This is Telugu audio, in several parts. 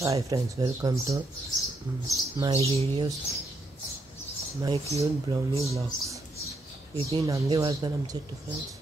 Hi friends welcome to my videos my cute brownie blogs ఇది నందివర్ధనం చెట్టు ఫ్రెండ్స్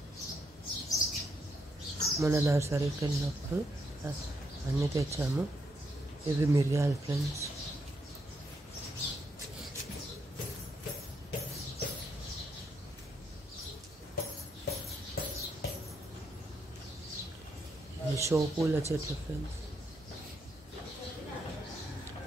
మన నర్సరీకి వెళ్ళినప్పుడు అన్నీ తెచ్చాము. ఇవి మిరియాలు ఫ్రెండ్స్ షో పూల చెట్లు ఫ్రెండ్స్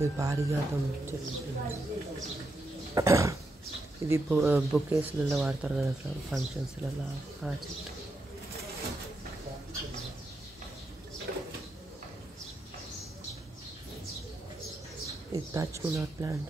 ఈ పారిజాతం ఇది బుకేస్లలో వాడతారు కదా సార్ ఫంక్షన్స్లలో ఆ చెట్టు ఇది టచ్ ప్లాంట్ ప్లాంట్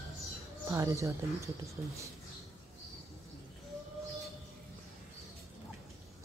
పారిజాతం చెట్టు ఫ్రెండ్స్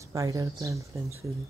స్పైడర్ ప్లాంట్ ఫ్రెండ్స్ ఇది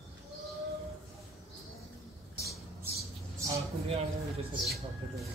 ఆకుంది ఆడే ఉంచేసారు సపరేట్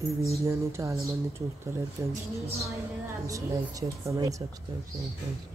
ఈ వీడియోని చాలా మంది చూస్తలేరు ఫ్రెండ్స్ నీమ్ ఆయిల్ ప్లీజ్ అవి లైక్ చేసి కమెంట్ సబ్స్క్రైబ్ చేయండి ఫ్రెండ్స్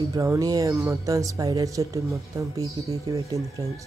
ఈ బ్రౌనీ మొత్తం స్పైడర్ చెట్టు మొత్తం పీకి పీకి పెట్టింది ఫ్రెండ్స్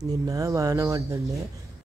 ನಿನ್ನ ಮಾನವಡ್ಡಣ್ಣೆ